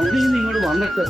ടൗണിൽ നിന്ന് ഇങ്ങോട്ട് വന്നിട്ട്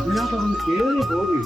ഇതിനകത്തൊന്ന് കയറി പോയി.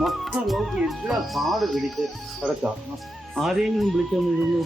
മൊത്തം നോക്കി എല്ലാ കാട് പിടിച്ച് കിടക്കാം. ആരെങ്കിലും വിളിച്ചൊന്നിരുന്നു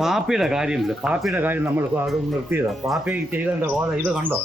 പാപ്പിയുടെ കാര്യമില്ല. പാപ്പിയുടെ കാര്യം നമ്മൾ അത് നിർത്തിയതാ. പാപ്പി ചെയ്തതിന്റെ കോല ഇത് കണ്ടോ?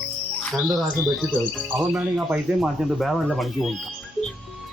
രണ്ടു പ്രാവശ്യം വെട്ടി തെളിച്ചു അവൻ വേണമെങ്കിൽ ആ പൈസയും മാറ്റിട്ട് വേറെ പണിക്ക് പോകും.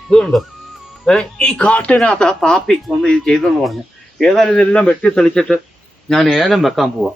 ഇത് കണ്ടോ ഈ കാട്ടിനകത്ത് ആ പാപ്പി ഒന്ന് ഇത് ചെയ്തെന്ന് പറഞ്ഞു. ഏതായാലും ഇതെല്ലാം വെട്ടി തെളിച്ചിട്ട് ഞാൻ ഏലം വെക്കാൻ പോവാ.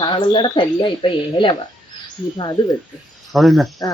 കാണുന്നിടത്തല്ല ഇപ്പൊ ഏലവ. ഇനിയിപ്പൊ അത് വെക്കും. ആ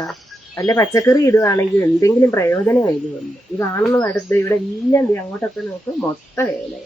അല്ല പച്ചക്കറി ഇടുകയാണെങ്കിൽ എന്തെങ്കിലും പ്രയോജനം വരുമല്ലോ വന്നു. കാണുന്ന അടുത്ത് ഇവിടെ എല്ലാം അങ്ങോട്ടൊക്കെ നോക്ക് മൊത്തം ഏലയ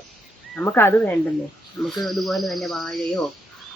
നമുക്ക് അത് വേണ്ടല്ലേ? നമുക്ക് ഇതുപോലെ തന്നെ വാഴയോ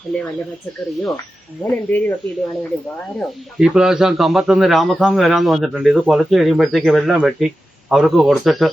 അല്ലെ വല്ല പച്ചക്കറിയോ അങ്ങനെ എന്തെങ്കിലും ഒക്കെ ഇടുവാണെങ്കിൽ ഉപകാരമുണ്ട്. ഈ പ്രാവശ്യം കമ്പത്തുനിന്ന് രാമസ്വാമി വരാന്ന് പറഞ്ഞിട്ടുണ്ട്. ഇത് കൊലച്ചു കഴിയുമ്പോഴത്തേക്ക് വെള്ളം വെട്ടി അവർക്ക് കൊടുത്തിട്ട്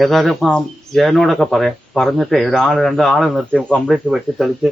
ഏതായാലും ആ ജയനോടൊക്കെ പറയാം. പറഞ്ഞിട്ട് ഒരാൾ രണ്ട് ആളെ നിർത്തി കംപ്ലീറ്റ് വെട്ടി തെളിച്ച്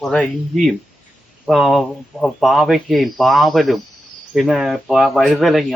കുറേ ഇഞ്ചിയും പാവയ്ക്കയും പാവലും പിന്നെ വഴുതലങ്ങ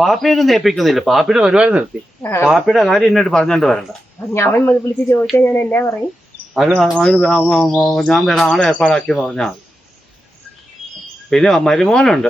പാപ്പിയൊന്നും തേപ്പിക്കുന്നില്ല പാപ്പിയുടെ പരിപാടി നിർത്തി. പാപ്പിയുടെ കാര്യം എന്നോട് പറഞ്ഞോണ്ട് വരണ്ട. ഞാൻ വിളിച്ച് ചോദിച്ചാൽ ഞാൻ എന്നാ പറയും? അത് ഞാൻ വേറെ ആളെ ഏർപ്പാടാക്കി പറഞ്ഞാൽ മതി. പിന്നെ മരുമോനുണ്ട്.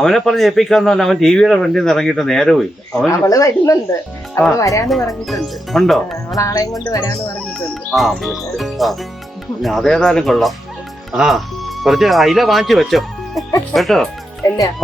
അവനെ പറഞ്ഞ് ഏൽപ്പിക്കാന്ന് പറഞ്ഞാൽ അവൻ ടി വിയുടെ ഫ്രണ്ടിൽ നിന്ന് ഇറങ്ങിയിട്ട് നേരവും ഇല്ല അവൻ അവൾ വരുന്നുണ്ട്. അവൾ വരാന്ന് പറഞ്ഞിട്ടുണ്ട്. ഉണ്ടോ? അവളാളെയും കൊണ്ട് വരാന്ന് പറഞ്ഞിട്ടുണ്ട്. ആ പിന്നെ അതേതായാലും കൊള്ളാം. ആ കുറച്ച് അയില വാങ്ങിച്ചു വെച്ചോ. കേട്ടോ?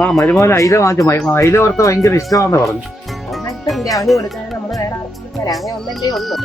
ആ മരുമോൻ അയില വാങ്ങിച്ചു അയില ഓർത്ത് ഭയങ്കര ഇഷ്ടമാണെന്ന് പറഞ്ഞു. അവന് കൊടുക്കാതെ നമ്മൾ വേറെ ആർക്കും കൊടുക്കാൻ അങ്ങനെ ഒന്നല്ലേ ഉള്ളൂ.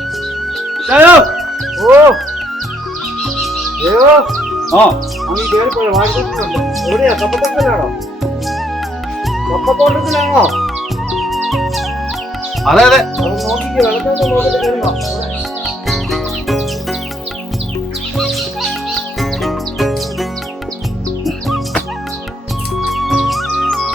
ഓ! അയ്യോ! ആ. അങ്ങ് കേറിപ്പോയി വാങ്ങിച്ചിട്ടുണ്ട് എവിടെയാ? കപ്പത്തക്കലാണോ കപ്പത്തോട്ടത്തിലാണോ? അതെ അതെ. അത് നോക്കിക്കോ വെള്ളത്തോട്ട് നോക്കിട്ട് കയറിയോ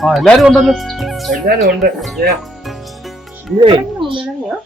ആ എല്ലാരും ഉണ്ടല്ലോ എല്ലാരും ഉണ്ട്. ഇതേ.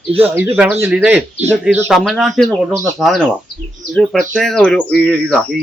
ഇതേ ഇത് വിളഞ്ഞില്ല ഇതേ ഇത് ഇത് തമിഴ്നാട്ടിൽ നിന്ന് കൊണ്ടുവന്ന സാധനമാണ് ഇത് പ്രത്യേക ഒരു ഇതാ ഈ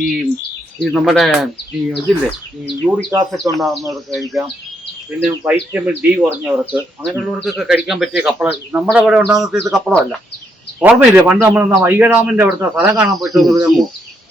ഈ നമ്മുടെ ഈ ഇതില്ലേ ഈ യൂറിക് ആസിഡ് ഉണ്ടാകുന്നവർക്ക് കഴിക്കാം. പിന്നെ വൈറ്റമിൻ ഡി കുറഞ്ഞവർക്ക് അങ്ങനെയുള്ളവർക്കൊക്കെ കഴിക്കാൻ പറ്റിയ കപ്പള നമ്മുടെ അവിടെ ഉണ്ടാകുന്നത് ഇത് കപ്പളമല്ല. ഓർമ്മയില്ലേ പണ്ട് നമ്മൾ വൈകരാമന്റെ അവിടുത്തെ സ്ഥലം കാണാൻ പറ്റുന്നത്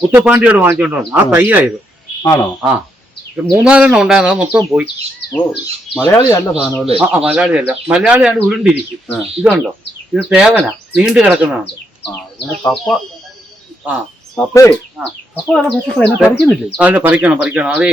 മുത്തുപ്പാണ്ടിയോട് വാങ്ങിച്ചോണ്ട് വന്നു. ആ തയ്യായത് ആണോ? ആ. മൂന്നാലെണ്ണം ഉണ്ടായിരുന്നു അത് മൊത്തം പോയി. ഓ മലയാളി അല്ല സാധനം അല്ലേ? ആ മലയാളി മലയാളിയല്ല. മലയാളിയാണ് ഉരുണ്ടിരിക്കും. ഇതുണ്ടോ ഇത് തേവന നീണ്ടു കിടക്കുന്നതുണ്ട് ആ കപ്പ. ആ. കപ്പേ? പറിക്കുന്നില്ലേ? അതിന് പറിക്കണം പറിക്കണം. അതേ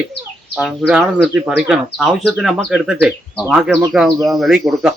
ഒരാളെ നിർത്തി പറിക്കണം. ആവശ്യത്തിന് നമുക്ക് എടുത്തിട്ടേ. ബാക്കി നമുക്ക് വെളിയിൽ കൊടുക്കാം.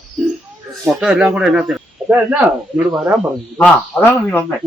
മൊത്തം എല്ലാം കൂടെ എന്നാ എന്നോട് വരാൻ പറഞ്ഞു. ആ അതാണ് നീ വന്നേ.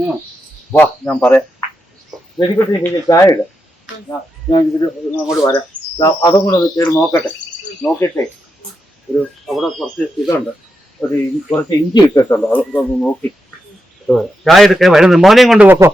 വാ ഞാൻ പറയാം. ചായ ഇട. ഞാൻ ഇത് അങ്ങോട്ട് വരാം. അതും കൂടെ ഒന്ന് കയറി നോക്കട്ടെ. നോക്കിയിട്ടേ ഒരു അവിടെ കുറച്ച് ഇതുണ്ട്. ഒരു കുറച്ച് ഇഞ്ചി ഇട്ടിട്ടുണ്ട് അതൊക്കെ ഒന്ന് നോക്കി. ചായ എടുക്കേ വരുന്നു. മോനെയും കൊണ്ട് പോക്കോ.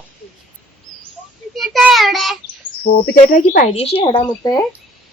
പോപ്പി പരീക്ഷ പരീക്ഷയാടാ മുത്തേ.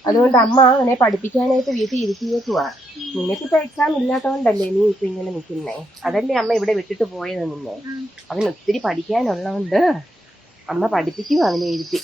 അതുകൊണ്ട് അമ്മ അവനെ പഠിപ്പിക്കാനായിട്ട് വീട്ടിൽ ഇരുത്തിയേക്കുവാ. നിനക്കിപ്പോ എക്സാം ഇല്ലാത്തതുകൊണ്ടല്ലേ നീ ഇപ്പൊ ഇങ്ങനെ നിൽക്കുന്നേ അതല്ലേ അമ്മ ഇവിടെ വിട്ടിട്ട് പോയത് നിന്നെ. അവന് ഒത്തിരി പഠിക്കാനുള്ളതുകൊണ്ട് അമ്മ പഠിപ്പിക്കും അവനെ ഇരുത്തി.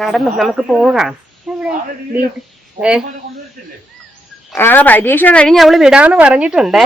നടന്നു നമുക്ക് പോകാം. ആ പരീക്ഷ കഴിഞ്ഞ് അവൾ വിടാന്ന് പറഞ്ഞിട്ടുണ്ടേ.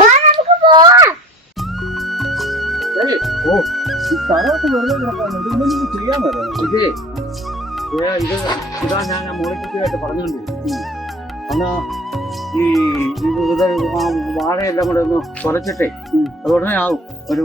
ഇതേ ഇത് ഞാൻ പറഞ്ഞുകൊണ്ടിരിക്കും അന്ന് ഈ ഇത് വാഴയെല്ലാം കൂടെ ഒന്ന് കുറച്ചിട്ടേ അത് ഉടനെ ആവും. ഒരു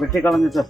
വെട്ടിക്കളഞ്ഞിട്ട്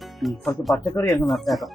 കുറച്ച് പച്ചക്കറി അങ്ങ് നട്ടേക്കാം.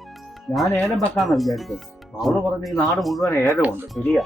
ഞാൻ ഏലം വെക്കാന്ന് വിചാരിച്ചത്. അവൾ പറഞ്ഞ ഈ നാട് മുഴുവൻ ഏലമുണ്ട്. ശരിയാ.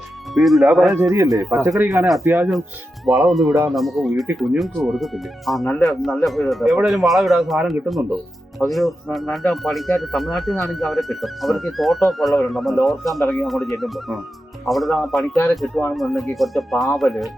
ആ പറയാൻ ശരിയല്ലേ? പച്ചക്കറിക്കാണെ അത്യാവശ്യം വളമൊന്നും വിടാൻ നമുക്ക് വീട്ടിൽ കുഞ്ഞുങ്ങൾക്ക് കൊടുക്കത്തില്ലേ? ആ നല്ല നല്ല. എവിടെയും വളം ഇടാൻ സാധനം കിട്ടുന്നുണ്ടോ? അതൊരു ന- നല്ല പണിക്കാർ തമിഴ്നാട്ടിൽ നിന്നാണെങ്കിൽ അവരെ കിട്ടും. അവർക്ക് ഈ തോട്ടമൊക്കെ ഉള്ളവരുണ്ട്. നമ്മൾ ക്യാമ്പ് ഇറങ്ങി അങ്ങോട്ട് ചെല്ലുമ്പോൾ. അവിടെ ആ പണിക്കാരെ കിട്ടുവാണെന്നുണ്ടെങ്കിൽ കുറച്ച് പാവൽ.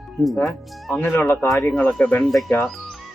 അങ്ങനെയുള്ള കാര്യങ്ങളൊക്കെ വെണ്ടയ്ക്ക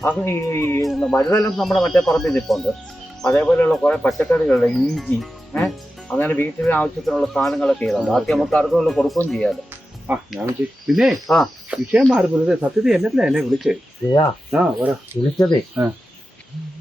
അത് ഈ വലുതെല്ലാം നമ്മുടെ മറ്റേ പറമ്പിൽ നിൽപ്പുണ്ട് അതേപോലെയുള്ള കുറെ പച്ചക്കറികളുടെ ഇഞ്ചി ഏഹ് അങ്ങനെ വീട്ടിലെ ആവശ്യത്തിനുള്ള സാധനങ്ങളൊക്കെ ചെയ്താൽ ബാക്കി നമുക്ക് അടുത്തുള്ള കൊടുക്കുകയും ചെയ്യാലോ. ആ ഞാൻ ചെ- പിന്നെ ആ. വിഷയം മാറുന്നത് സത്യത സത്യത്തിൽ എന്നത്തിനാ എന്നെ വിളിച്ചേ? ചെയ്യാ ആ പറ. വിളിച്ചതേ. ആ.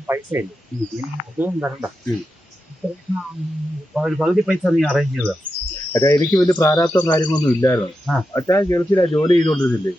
പൈസ ഇല്ല അതൊന്നും തരണ്ട ഉം. ഒരു പകുതി പൈസ നീ അറേഞ്ച് ചെയ്ത? അച്ഛാ എനിക്ക് വലിയ പ്രാരാബ്ദം കാര്യങ്ങളൊന്നും ഇല്ലായിരുന്നു. ആ. അച്ഛാ ഗൾഫിലാ ജോലി ചെയ്തുകൊണ്ടിരുന്നില്ലേ?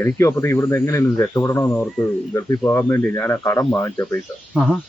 എനിക്കും അപ്പത്തേക്ക് ഇവിടുന്ന് എങ്ങനെയെങ്കിലും രക്ഷപ്പെടണമെന്ന് ഓർത്ത് ഗൾഫിൽ പോകാൻ വേണ്ടി ഞാൻ ആ കടം വാങ്ങിച്ച പൈസ. ആഹാ.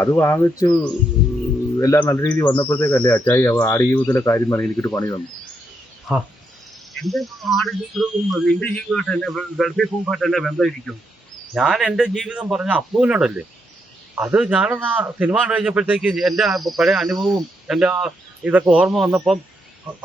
അത് വാങ്ങിച്ച് എല്ലാം നല്ല രീതിയിൽ വന്നപ്പോഴത്തേക്കല്ലേ അച്ചായി അവ ആടുജീവിതത്തിലെ കാര്യം പറഞ്ഞ് എനിക്കിട്ട് പണി തന്നു. എന്റെ ആടുജീവിതവും നിന്റെ ജീവിതമായിട്ട് എന്നെ ഗൾഫിൽ പോകുമ്പോഴായിട്ട് എന്നെ ബന്ധമിരിക്കും. ഞാൻ എന്റെ ജീവിതം പറഞ്ഞ അപ്പുവിനോടല്ലേ. അത് ഞാനെന്നാ സിനിമ കഴിഞ്ഞപ്പോഴത്തേക്ക് എന്റെ പഴയ അനുഭവവും എന്റെ ആ ഇതൊക്കെ ഓർമ്മ വന്നപ്പം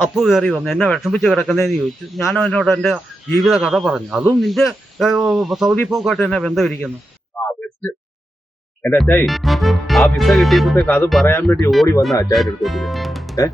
അപ്പു കയറി വന്നു എന്നെ വിഷമിച്ച് കിടക്കുന്നതെന്ന് ചോദിച്ചു. ഞാൻ അവനോട് എന്റെ ജീവിത കഥ പറഞ്ഞു. അതും നിന്റെ സൗദി പോക്കായിട്ട് എന്നെ ബന്ധമിരിക്കുന്നു. എന്റെ അച്ചായി ആ വിസ കിട്ടിയപ്പോഴത്തേക്ക് അത് പറയാൻ വേണ്ടി ഓടി വന്ന അച്ചായുടെ അടുത്തോട്ട് ഏഹ്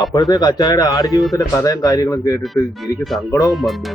അപ്പോഴത്തേക്ക് അച്ചായുടെ ആടുജീവിതത്തിന്റെ കഥയും കാര്യങ്ങളും കേട്ടിട്ട് എനിക്ക് സങ്കടവും വന്നു.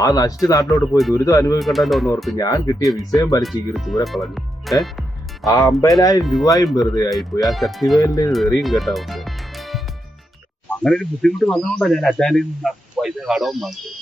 ആ നശിച്ച നാട്ടിലോട്ട് പോയി ദുരിതം അനുഭവിക്കണ്ടല്ലോ എന്ന് ഓർത്ത് ഞാൻ കിട്ടിയ വിസയം വലിച്ച് ഇങ്ങനെ ദൂരെ കളഞ്ഞു. ഏഹ് ആ അമ്പതിനായിരം രൂപയും വെറുതെ ആയിപ്പോയി. ആ ശക്തിവേലിന്റെ എറിയും കേട്ടാവുന്നത് അങ്ങനെ ഒരു ബുദ്ധിമുട്ട് വന്നതുകൊണ്ടാണ് ഞാൻ അച്ചായനിൽ നിന്ന് പൈസ കടവും വാങ്ങിച്ചത്.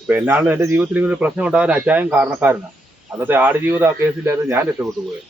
ഇപ്പൊ എന്നാണ് എന്റെ ജീവിതത്തിൽ ഇങ്ങനെ പ്രശ്നം ഉണ്ടാകാൻ അച്ചായൻ കാരണക്കാരനാണ്. അന്നത്തെ ആടുജീവിതം ആ കേസിലായിരുന്നു ഞാൻ രക്ഷപ്പെട്ടു പോയത്.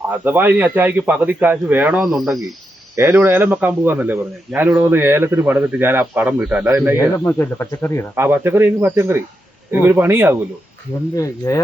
അഥവാ ഇനി അച്ചായിക്ക് പകുതി കാശ് വേണമെന്നുണ്ടെങ്കിൽ ഏലൂടെ ഏലം വെക്കാൻ പോകാന്നല്ലേ പറഞ്ഞത് ഞാനിവിടെ വന്ന് ഏലത്തിന് പണിതിട്ട് ഞാൻ ആ കടം വിട്ടാ. അല്ലാതെ ഏലം വെച്ചല്ല? പച്ചക്കറിയുടെ ആ പച്ചക്കറി എനിക്ക് പച്ചക്കറി. എനിക്കൊരു പണിയാകുമല്ലോ എന്റെ ജയ.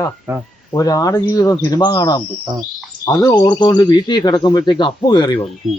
ഒരാട് ജീവിതം സിനിമ കാണാൻ പോകും അത് ഓർത്തുകൊണ്ട് വീട്ടിൽ കിടക്കുമ്പോഴത്തേക്ക് അപ്പു കയറി വന്നു.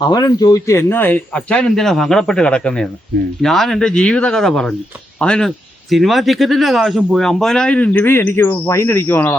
അവനും ചോദിച്ചു എന്നാ അച്ഛൻ എന്തിനാ സങ്കടപ്പെട്ട് കിടക്കുന്നതെന്ന്. ഞാൻ എന്റെ ജീവിത കഥ പറഞ്ഞു. അതിന് സിനിമാ ടിക്കറ്റിന്റെ കാശും പോയി അമ്പതിനായിരം രൂപ എനിക്ക് ഫൈൻ അടിക്കുവാണോ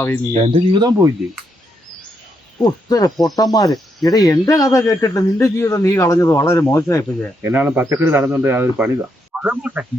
എന്റെ ജീവിതം പോയില്ലേ? ഒത്തിരി പൊട്ടന്മാര്. എടാ എന്റെ കഥ കേട്ടിട്ട് നിന്റെ ജീവിതം നീ കളഞ്ഞത് വളരെ മോശമായി പോയി. എന്നാണ് പച്ചക്കറി നടന്നുകൊണ്ട് അതൊരു പണിതാ. അതങ്ങോട്ടെ.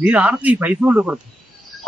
നീ ആർക്ക് ഈ പൈസ കൊണ്ട് കൊടുത്തു.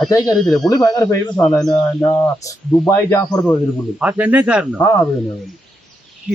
അച്ചായിക്ക് അറിയത്തില്ല? പുള്ളി ഭയങ്കര ഫേമസ് ആണ്. എന്നാ ദുബായ് ജാഫർ എന്ന് പറഞ്ഞൊരു പുള്ളി. ആ ചെന്നൈക്കാരനോ? ആ അത് തന്നെ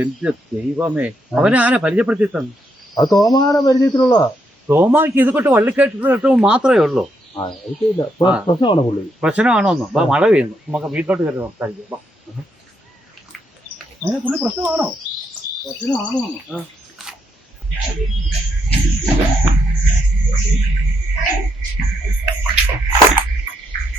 എന്റെ ദൈവമേ. അവനെ ആരെ പരിചയപ്പെടുത്തി തന്നു അത് തോമാന പരിചയത്തിലുള്ള. തോമാക്ക് ഇത് കൊണ്ട് വള്ളിക്കേട്ടിട്ട് മാത്രമേ ഉള്ളൂ. ആ ആ. പ്രശ്നമാണ് പുള്ളി. പ്രശ്നമാണോന്ന് മഴ പെയ്യുന്നു. നമുക്ക് വീട്ടിലോട്ട് കയറി സംസാരിക്കാം. അങ്ങനെ പുള്ളി പ്രശ്നമാണോ? പ്രശ്നമാണോ?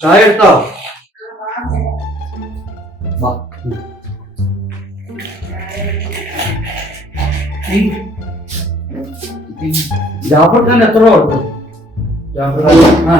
ചായ എടുത്തോ? ജാഫർ ഖാൻ എത്ര കൊടുത്തു? ആ.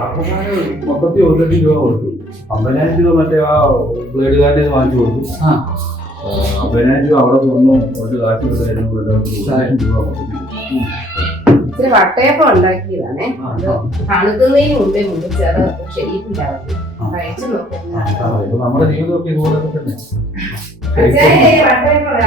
ജാഫർഖാന് മൊത്തത്തിൽ ഒരു ലക്ഷം രൂപ കൊടുത്തു. അമ്പതിനായിരം രൂപ മറ്റേ ആ ബ്ലേഡ് കാർഡിൽ വാങ്ങിച്ചു കൊടുത്തു. അമ്പതിനായിരം രൂപ അവിടെ തുറന്നു ഒരു കാശ് കൊടുത്തായിരുന്നു രൂപ കൊടുത്തു. ഇച്ചിരി വട്ടയപ്പം ഉണ്ടാക്കിയതാണേ. തണുക്കുന്നതിന് മുമ്പേ ശരിയില്ലാതെ ആ. കഴിച്ചു തന്നെ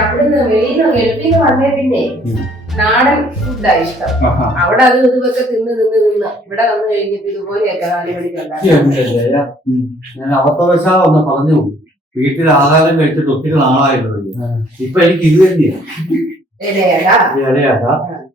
അവിടുന്ന് വെളിയിൽ നിന്ന് നിന്ന് വന്നേ പിന്നെ. നാടൻ ഫുഡാ ഇഷ്ടം. അവിടെ അത് ഇതുമൊക്കെ തിന്ന് തിന്ന് തിന്ന്. ഇവിടെ വന്നു കഴിഞ്ഞിട്ട് ഇതുപോലെയൊക്കെ നാല് മണിക്ക് ഉണ്ടാക്കി. ഞാൻ അബദ്ധവശാ ഒന്ന് പറഞ്ഞു വീട്ടിൽ ആഹാരം കഴിച്ചിട്ട് ഒത്തിരി നാളായിരുന്നു ഇപ്പൊ എനിക്ക് ഇത് തന്നെയാ.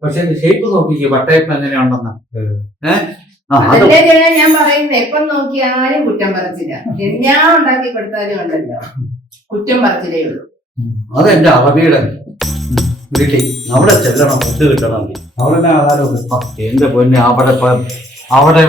പക്ഷെ ഷേപ്പ് നോക്കിക്കേ വട്ടയപ്പം എങ്ങനെയുണ്ടെന്ന്. ഏഹ് ഞാൻ പറയുന്നത് എപ്പം നോക്കിയാലും കുറ്റം പറച്ചില്ല. ഞാൻ ഉണ്ടാക്കി കൊടുത്താലും ഉണ്ടല്ലോ. കുറ്റം പറച്ചിലേ ഉള്ളൂ. അതെന്റെ അറബിയുടെ. വീട്ടിൽ അവിടെ ചെല്ലണം ഫുഡ് കിട്ടണമെങ്കിൽ അവിടെ ആഹാരമൊക്കെ എന്റെ പൊന്നെ അവിടെ അവിടെ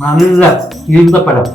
നല്ല ഈന്തപ്പഴം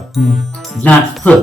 നട്ട്സ്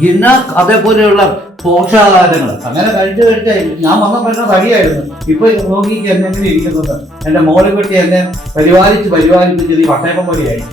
ഗിന്ന അതേപോലെയുള്ള പോഷകാഹാരങ്ങൾ. അങ്ങനെ കഴിച്ചു കഴിച്ച് ഞാൻ വന്നപ്പോഴത്തെ തടിയായിരുന്നു ഇപ്പൊ നോക്കിക്ക് എന്നെ എങ്ങനെ ഇരിക്കുന്നത് എന്റെ മോളെ കുട്ടി എന്നെ പരിപാലിച്ച് പരിപാലിച്ച് ചെറിയ വട്ടയപ്പം പോലെയായി.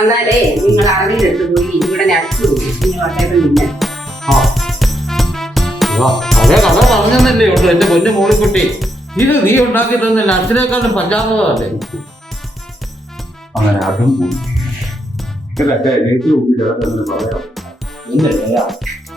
എന്നാലേ നിങ്ങൾ അറിവിലെടുത്ത് പോയി ഇവിടെ നിങ്ങൾ വട്ടയപ്പം ഇല്ല ആ. പഴയ കഥ പറഞ്ഞെന്നല്ലേ ഉള്ളൂ. എന്റെ പൊന്നു മോളിക്കുട്ടി ഇത് നീ ഉണ്ടാക്കി തന്നെ നട്സിനേക്കാളും പഞ്ചാബല്ലേ അങ്ങനെ അതും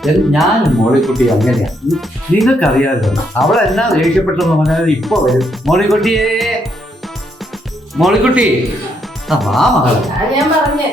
അതെ. ഞാൻ മോളിക്കുട്ടി അങ്ങനെയാ. നിങ്ങൾക്കറിയാലോ അവൾ എന്നാ ദേഷ്യപ്പെട്ടെന്ന് പറഞ്ഞാൽ ഇപ്പൊ വരും. മോളിക്കുട്ടിയേ മോളിക്കുട്ടി. ആ വാ മകളെ. ഞാൻ പറഞ്ഞു.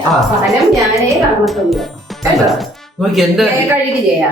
ഞാനേ കണ്ടിട്ടുണ്ട് കേട്ടോ? നോക്കി എന്റെ കഴുകി ചെയ്യാ.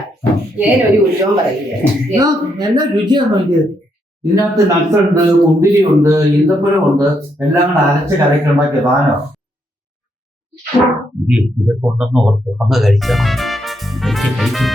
ഒരു പറയില്ല ആ, എന്നാ രുചിയാണ് നോക്കിയത് ഇതിനകത്ത് നട്ടുണ്ട് ഉണ്ട് മുന്തിരി ഉണ്ട് ഈന്തപ്പഴം ഉണ്ട് എല്ലാം കൂടെ അരച്ച് കറിക്ക് ഉണ്ടാക്കിയ സാധനം ഇതൊക്കെ ഉണ്ടെന്ന് ഓർത്ത് അങ്ങ് കഴിക്കണം കഴിച്ച് കഴിച്ച്.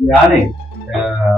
ഞാനേ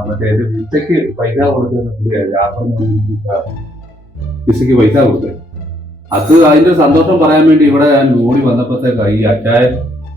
മറ്റേ വിസയ്ക്ക് പൈസ കൊടുക്കുന്ന പൈസ കൊടുത്തത് അത് അതിന്റെ സന്തോഷം പറയാൻ വേണ്ടി ഇവിടെ ഞാൻ ഓടി വന്നപ്പോഴത്തേക്ക് ഈ അച്ചായൻ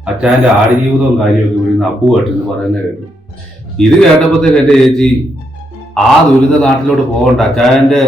അച്ചായന്റെ ആടുജീവിതവും കാര്യമൊക്കെ വിളിക്കുന്ന അപ്പു കേട്ടെന്ന് പറയുന്നത് കേട്ടു. ഇത് കേട്ടപ്പോഴത്തേക്ക് എന്റെ ചേച്ചി ആ ദുരിത നാട്ടിലോട്ട് പോകണ്ട. അച്ചായന്റെ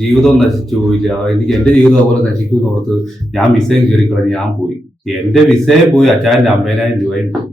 ജീവിതം നശിച്ചു പോയില്ല. എനിക്ക് എന്റെ ജീവിതം അതുപോലെ നശിക്കുമെന്ന് ഓർത്ത് ഞാൻ മിസ്സേം കയറി കളഞ്ഞ് ഞാൻ പോയി. എന്റെ വിസയെ പോയി അച്ചായന്റെ അമ്പതിനായിരം ജോയിൻ പോയി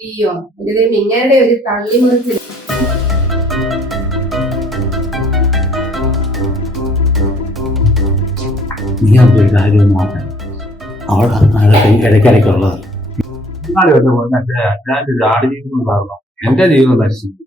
അയ്യോ ഇത് മിങ്ങനെ ഒരു നീ ഒരു കാര്യം നോക്കാൻ അവിടെ ഇടയ്ക്കിടയ്ക്കുള്ളത് എന്റെ ജീവിതം നശിച്ചു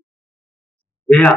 ഏയാ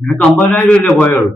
നിനക്ക് അമ്പതിനായിരം അല്ലേ പോയുള്ളൂ?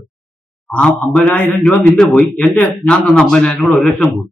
ആ അമ്പതിനായിരം രൂപ നിന്റെ പോയി. എന്റെ ഞാൻ തന്ന അമ്പതിനായിരം കൂടെ ഒരു ലക്ഷം പോയി.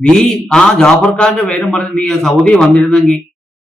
നീ ആ ജാഫർ ഖാന്റെ പേരും പറഞ്ഞ് നീ സൗദി വന്നിരുന്നെങ്കിൽ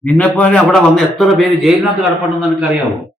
നിന്നെപ്പോലെ അവിടെ വന്ന് എത്ര പേര് ജയിലിനകത്ത് കിടപ്പുണ്ടെന്ന് എനിക്കറിയാവോ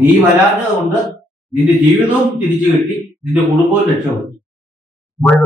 നീ വരാഞ്ഞത് കൊണ്ട് നിന്റെ ജീവിതവും തിരിച്ചു കിട്ടി നിന്റെ കുടുംബവും രക്ഷപ്പെട്ടു.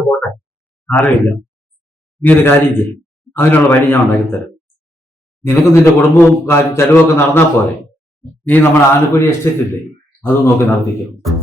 പോട്ടെ. ആരുമില്ല. നീ ഒരു കാര്യം ചെയ്യും. അതിനുള്ള വഴി ഞാൻ ഉണ്ടാക്കിത്തരാം. നിനക്കും നിന്റെ കുടുംബവും കാര്യം ചെലവൊക്കെ നടന്നാൽ പോലെ നീ നമ്മുടെ ആലപ്പുഴ എസ്റ്റേറ്റ് ഇല്ലേ? അത് നോക്കി നടത്തിക്കും.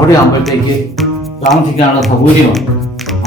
അവിടെ ആകുമ്പോഴത്തേക്ക് താമസിക്കാനുള്ള സൗകര്യമാണ്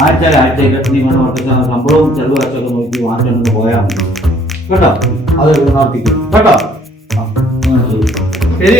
ആഴ്ച ആഴ്ച ഇരുപത്തി മൂന്ന് വർദ്ധിക്കാൻ സംഭവം ചെലവ് വർഷമൊക്കെ നോക്കി വാങ്ങിച്ചുകൊണ്ട് പോയാൽ മതി. കേട്ടോ? അത് പ്രാർത്ഥിക്കും കേട്ടോ? ശരി.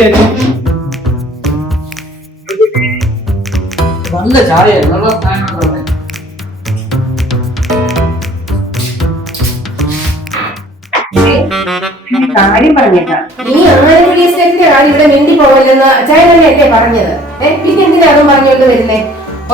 നല്ല ചായ നല്ല കാര്യം പറഞ്ഞേക്കാം നീ ആലപ്പുഴ സ്റ്റേറ്റിന്റെ കാര്യം ഇവിടെ മിണ്ടി പോകല്ലെന്ന് അച്ചായൻ പറഞ്ഞത്. ഏഹ് പിന്നെ എന്തിനാ അതും പറഞ്ഞോണ്ട് വരുന്നേ?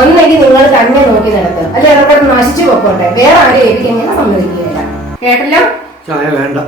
ഒന്നെങ്കിൽ നിങ്ങൾ തന്നെ നോക്കി നടത്തുക അല്ലെ ഇടപെട്ട് നശിച്ചു പോക്കോട്ടെ. വേറെ ആരും ഏൽപ്പിക്കാൻ ഞാൻ സമ്മതിക്കുകയില്ല. കേട്ടല്ലോ? ചായ വേണ്ട.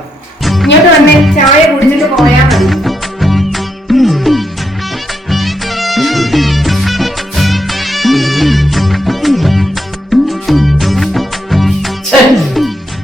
ഇങ്ങോട്ട് വന്നേ. ചായ കുടിച്ചിട്ട് പോയാ മതി. ഛെ,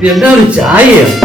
ഇതെന്താ ഒരു ചായയാണ്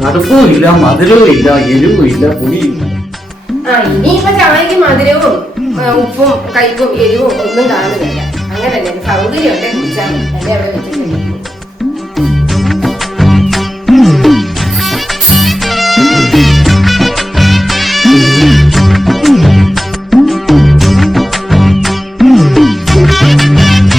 കടുപ്പവും ഇല്ല മധുരവും ഇല്ല എരിവും ഇല്ല പുളിയില്ല. ആ ഇനിയിപ്പൊ ചായക്ക് മധുരവും ഉപ്പും കയ്പും എരിവും ഒന്നും കാണുന്നില്ല. അങ്ങനല്ലേ സൗകര്യം ഉണ്ടെ കുടിച്ചാൽ മതി. അവിടെ വെച്ചിട്ടില്ല